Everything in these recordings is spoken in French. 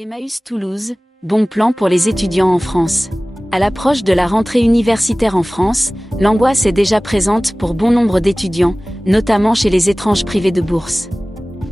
Emmaüs Toulouse, bon plan pour les étudiants en France. À l'approche de la rentrée universitaire en France, l'angoisse est déjà présente pour bon nombre d'étudiants, notamment chez les étranges privés de bourse.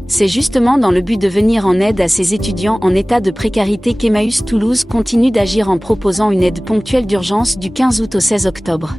C'est justement dans le but de venir en aide à ces étudiants en état de précarité qu'Emmaüs Toulouse continue d'agir en proposant une aide ponctuelle d'urgence du 15 août au 16 octobre.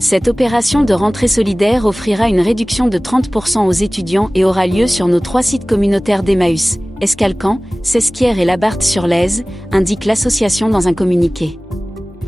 Cette opération de rentrée solidaire offrira une réduction de 30% aux étudiants et aura lieu sur nos trois sites communautaires d'Emmaüs, Escalcan, Sesquières et Labarthe-sur-Lèze, indique l'association dans un communiqué.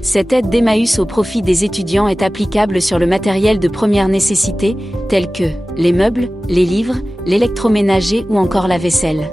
Cette aide d'Emmaüs au profit des étudiants est applicable sur le matériel de première nécessité, tel que les meubles, les livres, l'électroménager ou encore la vaisselle.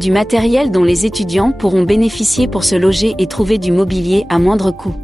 Du matériel dont les étudiants pourront bénéficier pour se loger et trouver du mobilier à moindre coût.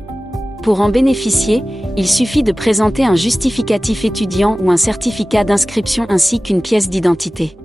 Pour en bénéficier, il suffit de présenter un justificatif étudiant ou un certificat d'inscription ainsi qu'une pièce d'identité.